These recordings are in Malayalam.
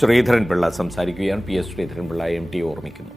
ശ്രീധരൻപിള്ള സംസാരിക്കുകയാണ്. P S Sreedharan Pillai M T ഓർമ്മിക്കുന്നു.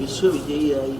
വിശ്വവിജയിയായി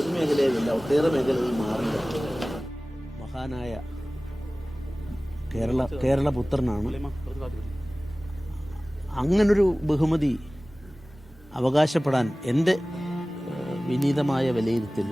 ഒരു മേഖലയിലല്ല ഒട്ടേറെ മേഖലകളിൽ മാറില്ല. മഹാനായ കേരള കേരള പുത്രനാണ്. അങ്ങനൊരു ബഹുമതി അവകാശപ്പെടാൻ എന്റെ വിനീതമായ വിലയിരുത്തൽ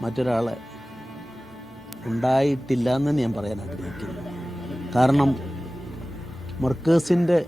മറ്റൊരാളെ ഉണ്ടായിട്ടില്ല എന്ന് തന്നെ ഞാൻ പറയാൻ ആഗ്രഹിക്കുന്നു. കാരണം മർക്കേഴ്സിന്റെ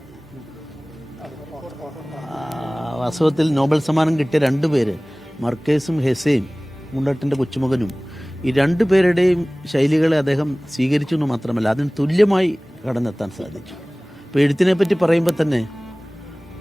വാസ്തവത്തിൽ നോബൽ സമ്മാനം കിട്ടിയ രണ്ട് പേര് മർക്കേസും ഹെസയും മുണ്ടട്ടിന്റെ കൊച്ചുമകനും ഈ രണ്ടു പേരുടെയും ശൈലികളെ അദ്ദേഹം സ്വീകരിച്ചു എന്ന് മാത്രമല്ല അതിന് തുല്യമായി കടന്നെത്താൻ സാധിച്ചു. ഇപ്പോൾ എഴുത്തിനെ പറ്റി പറയുമ്പോൾ തന്നെ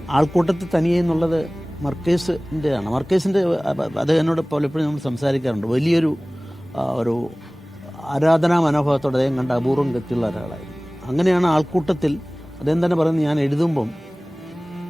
ആൾക്കൂട്ടത്തിൽ തനിയെ എന്നുള്ളത് മർക്കേസിന്റെയാണ് മർക്കേസിന്റെ അത് എന്നോട് പലപ്പോഴും നമ്മൾ സംസാരിക്കാറുണ്ട്. വലിയൊരു ഒരു ആരാധനാ മനോഭാവത്തോടെ അദ്ദേഹം കണ്ട അപൂർവം ഗത്തിയുള്ള ഒരാളായിരുന്നു. അങ്ങനെയാണ് ആൾക്കൂട്ടത്തിൽ അദ്ദേഹം തന്നെ പറയുന്നത് ഞാൻ എഴുതുമ്പം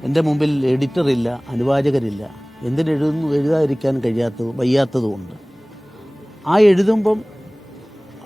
എന്റെ മുമ്പിൽ എഡിറ്ററില്ല അനുവാചകരില്ല. എന്തിനെഴുതുന്നു എഴുതാതിരിക്കാൻ കഴിയാത്തത് വയ്യാത്തതുകൊണ്ട്. ആ എഴുതുമ്പം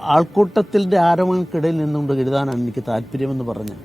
ആൾക്കൂട്ടത്തിന്റെ ആരവങ്ങൾക്കിടയിൽ നിന്നുകൊണ്ട് എഴുതാനാണ് എനിക്ക് താല്പര്യമെന്ന് പറഞ്ഞ്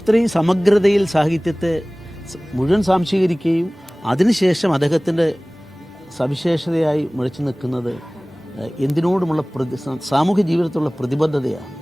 ഇത്രയും സമഗ്രതയിൽ സാഹിത്യത്തെ മുഴുവൻ സാംശീകരിക്കുകയും അതിനുശേഷം അദ്ദേഹത്തിന്റെ സവിശേഷതയായി മുഴച്ചു നിൽക്കുന്നത് എന്തിനോടുമുള്ള പ്രതി സാമൂഹ്യ ജീവിതത്തിലുള്ള പ്രതിബദ്ധതയാണ്.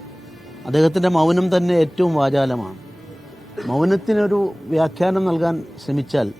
അദ്ദേഹത്തിന്റെ മൗനം തന്നെ ഏറ്റവും വാചാലമാണ്. മൗനത്തിനൊരു വ്യാഖ്യാനം നൽകാൻ ശ്രമിച്ചാൽ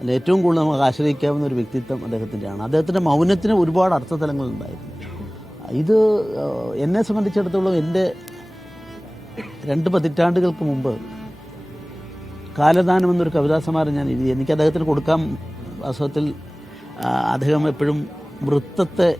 അല്ല ഏറ്റവും കൂടുതൽ നമുക്ക് ആശ്രയിക്കാവുന്ന ഒരു വ്യക്തിത്വം അദ്ദേഹത്തിന്റെയാണ് അദ്ദേഹത്തിന്റെ മൗനത്തിന് ഒരുപാട് അർത്ഥതലങ്ങളുണ്ടായിരുന്നു ഇത് എന്നെ സംബന്ധിച്ചിടത്തോളം എന്റെ രണ്ട് പതിറ്റാണ്ടുകൾക്ക് മുമ്പ് കാലദാനം എന്നൊരു കവിതാ സമാരം ഞാൻ എഴുതി. എനിക്ക് അദ്ദേഹത്തിന് കൊടുക്കാൻ വാസ്തവത്തിൽ അദ്ദേഹം എപ്പോഴും വൃത്തത്തെ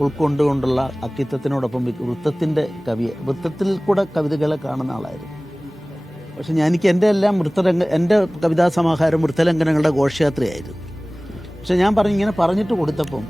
ഉൾക്കൊണ്ടുകൊണ്ടുള്ള അക്കിത്തത്തിനോടൊപ്പം വൃത്തത്തിന്റെ കവിയെ. വൃത്തത്തിൽ കൂടെ കവിതകളെ കാണുന്ന ആളായിരുന്നു. പക്ഷെ ഞാൻ എനിക്ക് എന്റെ എല്ലാം വൃത്തരംഗ എന്റെ കവിതാ സമാഹാരം വൃത്തലംഘനങ്ങളുടെ ഘോഷയാത്രയായിരുന്നു. പക്ഷെ ഞാൻ പറഞ്ഞു ഇങ്ങനെ പറഞ്ഞിട്ട് കൊടുത്തപ്പം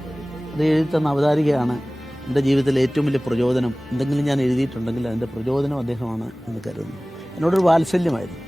അത് എഴുതി തന്ന അവതാരികയാണ് എന്റെ ജീവിതത്തിലെ ഏറ്റവും വലിയ പ്രചോദനം. എന്തെങ്കിലും ഞാൻ എഴുതിയിട്ടുണ്ടെങ്കിൽ അതിന്റെ പ്രചോദനം അദ്ദേഹമാണ് എന്ന് കരുതുന്നു. എന്നോടൊരു വാത്സല്യമായിരുന്നു.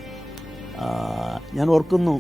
ഞാൻ ഓർക്കുന്നു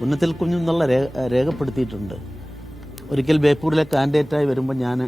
ഉന്നത്തിൽ കുഞ്ഞെന്നുള്ള രേഖ രേഖപ്പെടുത്തിയിട്ടുണ്ട്. ഒരിക്കൽ ബേപ്പൂരിലെ കാൻഡിഡേറ്റായി വരുമ്പോൾ ഞാൻ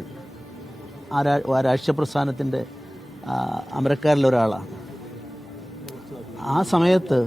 ആ രാഷ്ട്രീയ പ്രസ്ഥാനത്തിന്റെ അമരക്കാരിലൊരാളാണ്. ആ സമയത്ത്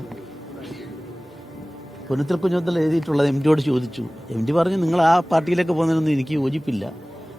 പുനത്തിൽ കുഞ്ഞുത്തിൽ എഴുതിയിട്ടുള്ളത് എം ഡിയോട് ചോദിച്ചു. എം ഡി പറഞ്ഞു നിങ്ങൾ ആ പാർട്ടിയിലേക്ക് പോകുന്നതിനൊന്നും എനിക്ക് യോജിപ്പില്ല.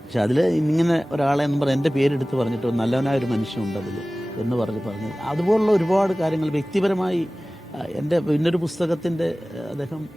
പക്ഷെ അതിൽ ഇങ്ങനെ ഒരാളെ എന്ന് പറഞ്ഞ് എന്റെ പേരെടുത്ത് പറഞ്ഞിട്ട് നല്ലവനായ ഒരു മനുഷ്യനുണ്ട് അതിൽ എന്ന് പറഞ്ഞ് പറഞ്ഞു. അതുപോലുള്ള ഒരുപാട് കാര്യങ്ങൾ വ്യക്തിപരമായി എന്റെ പിന്നൊരു പുസ്തകത്തിന്റെ അദ്ദേഹം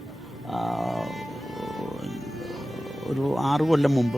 ഒരു ആറു കൊല്ലം മുമ്പ്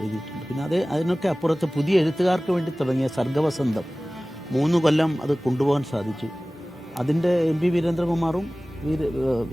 എഴുതിയിട്ടുണ്ട്. പിന്നെ അതേ അതിനൊക്കെ അപ്പുറത്ത് പുതിയ എഴുത്തുകാർക്ക് വേണ്ടി തുടങ്ങിയ സർഗവസന്തം. മൂന്ന് കൊല്ലം അത് കൊണ്ടുപോകാൻ സാധിച്ചു. അതിന്റെ എം പി വീരേന്ദ്രകുമാറും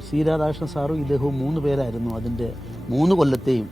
സി രാധാകൃഷ്ണൻ സാറും ഇദ്ദേഹവും മൂന്ന് പേരായിരുന്നു അതിന്റെ മൂന്ന് കൊല്ലത്തെയും.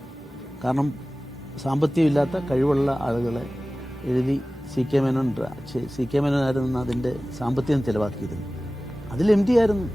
കാരണം സാമ്പത്തികമില്ലാത്ത കഴിവുള്ള ആളുകളെ എഴുതി C K Menon C K മേനോനായിരുന്നു അതിന്റെ സാമ്പത്തികം ചിലവാക്കിയിരുന്നു അതിൽ എം ഡി ആയിരുന്നു.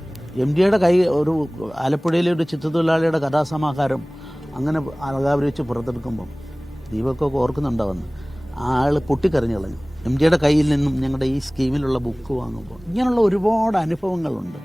എം ഡിയുടെ കൈ ഒരു ആലപ്പുഴയിലെ ഒരു ചിത്രത്തൊഴിലാളിയുടെ കഥാസമാഹാരം അങ്ങനെ അളകാവരി വെച്ച് പുറത്തെടുക്കുമ്പം ദീപക്കൊക്കെ ഓർക്കുന്നുണ്ടാവുന്നു. ആ ആൾ പൊട്ടിക്കറിഞ്ഞു കളഞ്ഞു. എം ഡിയുടെ കയ്യിൽ നിന്നും ഞങ്ങളുടെ ഈ സ്കീമിലുള്ള ബുക്ക് വാങ്ങുമ്പോൾ ഇങ്ങനെയുള്ള ഒരുപാട് അനുഭവങ്ങളുണ്ട്.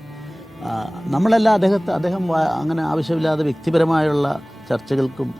നമ്മളെല്ലാം അദ്ദേഹത്തെ അദ്ദേഹം അങ്ങനെ ആവശ്യമില്ലാതെ വ്യക്തിപരമായുള്ള ചർച്ചകൾക്കും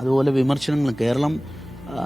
അതുപോലെ വിമർശനങ്ങളും കേരളം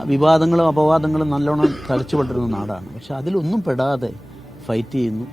വിവാദങ്ങളും അപവാദങ്ങളും നല്ലോണം തളിച്ചു നാടാണ്. പക്ഷെ അതിലൊന്നും പെടാതെ ഫൈറ്റ് ചെയ്യുന്നു.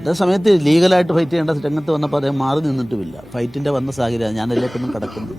അതേ സമയത്ത് ലീഗലായിട്ട് ഫൈറ്റ് ചെയ്യേണ്ട രംഗത്ത് വന്നപ്പോൾ അദ്ദേഹം മാറി നിന്നിട്ടുമില്ല. ഫൈറ്റിന്റെ വന്ന സാഹചര്യം ഞാൻ അതിലേക്കൊന്നും കടക്കുന്നു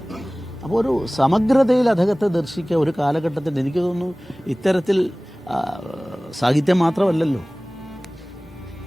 അപ്പോൾ ഒരു സമഗ്രതയിൽ അദ്ദേഹത്തെ ദർശിക്കുക ഒരു കാലഘട്ടത്തിൽ എനിക്ക് തോന്നുന്നു ഇത്തരത്തിൽ സാഹിത്യം മാത്രമല്ലല്ലോ.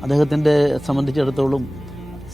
അദ്ദേഹത്തിന്റെ സംബന്ധിച്ചിടത്തോളം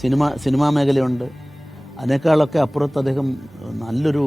സിനിമ സിനിമാ മേഖലയുണ്ട്. അതിനേക്കാളൊക്കെ അപ്പുറത്ത് അദ്ദേഹം നല്ലൊരു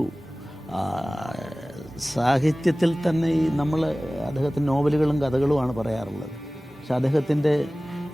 സാഹിത്യത്തിൽ തന്നെ ഈ നമ്മൾ അദ്ദേഹത്തിന്റെ നോവലുകളും കഥകളുമാണ് പറയാറുള്ളത്. പക്ഷെ അദ്ദേഹത്തിന്റെ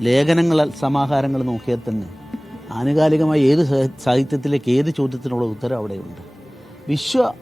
ലേഖനങ്ങൾ സമാഹാരങ്ങൾ നോക്കിയാൽ തന്നെ ആനുകാലികമായ ഏത് സാഹി- സാഹിത്യത്തിലേക്ക് ഏത് ചോദ്യത്തിനുള്ള ഉത്തരം അവിടെയുണ്ട്. വിശ്വ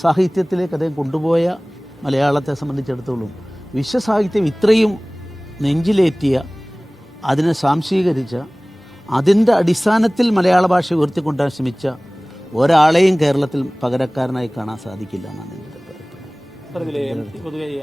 സാഹിത്യത്തിലേക്ക് അദ്ദേഹം കൊണ്ടുപോയ മലയാളത്തെ സംബന്ധിച്ചിടത്തോളം വിശ്വസാഹിത്യം ഇത്രയും നെഞ്ചിലേറ്റിയ അതിനെ സാംശീകരിച്ച അതിന്റെ അടിസ്ഥാനത്തിൽ മലയാള ഭാഷ ഉയർത്തിക്കൊണ്ടാൻ ശ്രമിച്ച ഒരാളെയും കേരളത്തിൽ പകരക്കാരനായി കാണാൻ സാധിക്കില്ല എന്നാണ് എന്റെ അഭിപ്രായം. പൊതുവെ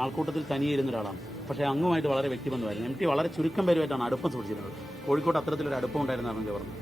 ആൾക്കൂട്ടത്തിൽ തനിയെ ഒരാളാണ്. പക്ഷേ അങ്ങുമായിട്ട് വളരെ വ്യക്തിബന്ധമായിരുന്നു. എം ടി വളരെ ചുരുക്കം പേരുമായിട്ടാണ് അടുപ്പം സൂക്ഷിച്ചിരുന്നത്. കോഴിക്കോട് അത്തരത്തിലൊരു അടുപ്പം ഉണ്ടായിരുന്നാണ് പറഞ്ഞു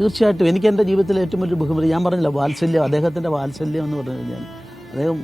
തീർച്ചയായിട്ടും. എനിക്ക് എന്റെ ജീവിതത്തിലെ ഏറ്റവും വലിയ ബഹുമതി ഞാൻ പറഞ്ഞില്ല വാത്സല്യം അദ്ദേഹത്തിന്റെ വാത്സല്യം എന്ന് പറഞ്ഞു കഴിഞ്ഞാൽ അദ്ദേഹം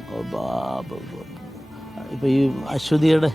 ഇപ്പോൾ ഈ അശ്വതിയുടെ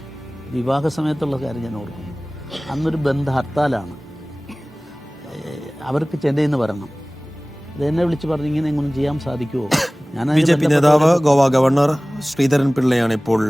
വിവാഹ സമയത്തുള്ള കാര്യം ഞാൻ ഓർക്കുന്നു. അന്നൊരു ബന്ധ ഹർത്താലാണ്. അവർക്ക് ചെന്നൈയിൽ നിന്ന് വരണം. അത് എന്നെ വിളിച്ച് പറഞ്ഞു ഇങ്ങനെ ഒന്നും ചെയ്യാൻ സാധിക്കുമോ ഞാൻ ബി ജെ പി നേതാവ് ഗോവ ഗവർണർ ശ്രീധരൻ പിള്ളയാണ് ഇപ്പോൾ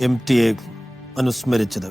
എം ടിയെ അനുസ്മരിച്ചത്.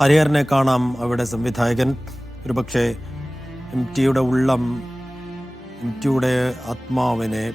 ഹരിഹറിനെ കാണാം അവിടെ സംവിധായകൻ. ഒരുപക്ഷെ എം ടിയുടെ ഉള്ളം എം ടിയുടെ ആത്മാവിനെ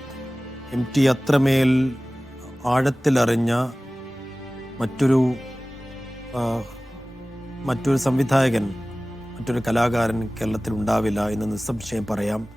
എം ടി അത്രമേൽ ആഴത്തിലറിഞ്ഞ മറ്റൊരു മറ്റൊരു സംവിധായകൻ മറ്റൊരു കലാകാരൻ കേരളത്തിൽ ഉണ്ടാവില്ല എന്ന് നിസ്സംശയം പറയാം.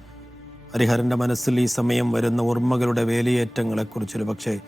ഹരിഹരന്റെ മനസ്സിൽ ഈ സമയം വരുന്ന ഓർമ്മകളുടെ വേലിയേറ്റങ്ങളെക്കുറിച്ചൊരു പക്ഷേ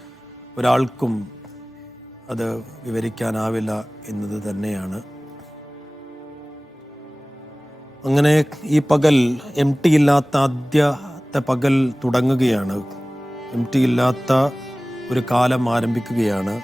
ഒരാൾക്കും അത് വിവരിക്കാനാവില്ല എന്നത് തന്നെയാണ്. അങ്ങനെ ഈ പകൽ എം ടി ഇല്ലാത്ത ആദ്യത്തെ പകൽ തുടങ്ങുകയാണ്. എം ടി ഇല്ലാത്ത ഒരു കാലം ആരംഭിക്കുകയാണ്.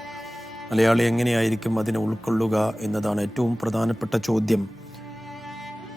മലയാളി എങ്ങനെയായിരിക്കും അതിനെ ഉൾക്കൊള്ളുക എന്നതാണ് ഏറ്റവും പ്രധാനപ്പെട്ട ചോദ്യം.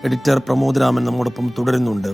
എഡിറ്റർ പ്രമോദ് രാമൻ നമ്മോടൊപ്പം തുടരുന്നുണ്ട്.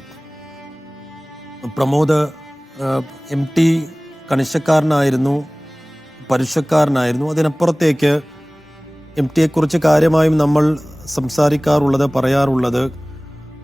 പ്രമോദ് എം ടി കണിശക്കാരനായിരുന്നു. പരുഷക്കാരനായിരുന്നു അതിനപ്പുറത്തേക്ക് എം ടിയെക്കുറിച്ച് കാര്യമായും നമ്മൾ സംസാരിക്കാറുള്ളത് പറയാറുള്ളത്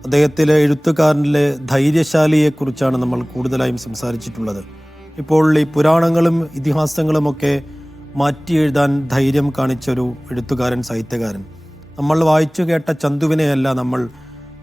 അദ്ദേഹത്തിലെ എഴുത്തുകാരനിലെ ധൈര്യശാലിയെക്കുറിച്ചാണ് നമ്മൾ കൂടുതലായും സംസാരിച്ചിട്ടുള്ളത്. ഇപ്പോൾ ഈ പുരാണങ്ങളും ഇതിഹാസങ്ങളുമൊക്കെ മാറ്റി എഴുതാൻ ധൈര്യം കാണിച്ചൊരു എഴുത്തുകാരൻ സാഹിത്യകാരൻ. നമ്മൾ വായിച്ചു കേട്ട ചന്തുവിനെയല്ല നമ്മൾ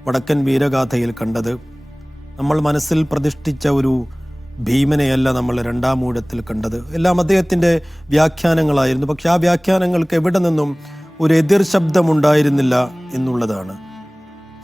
വടക്കൻ വീരഗാഥയിൽ കണ്ടത്. നമ്മൾ മനസ്സിൽ പ്രതിഷ്ഠിച്ച ഒരു ഭീമനെയല്ല നമ്മൾ രണ്ടാം ഊഴത്തിൽ കണ്ടത്. എല്ലാം അദ്ദേഹത്തിന്റെ വ്യാഖ്യാനങ്ങളായിരുന്നു. പക്ഷെ ആ വ്യാഖ്യാനങ്ങൾക്ക് എവിടെ നിന്നും ഒരു എതിർ ശബ്ദമുണ്ടായിരുന്നില്ല എന്നുള്ളതാണ്.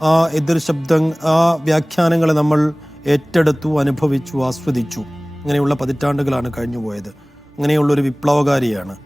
ആ എതിർ ശബ്ദം ആ വ്യാഖ്യാനങ്ങളെ നമ്മൾ ഏറ്റെടുത്തു അനുഭവിച്ചു ആസ്വദിച്ചു. അങ്ങനെയുള്ള പതിറ്റാണ്ടുകളാണ് കഴിഞ്ഞുപോയത്. അങ്ങനെയുള്ളൊരു വിപ്ലവകാരിയാണ്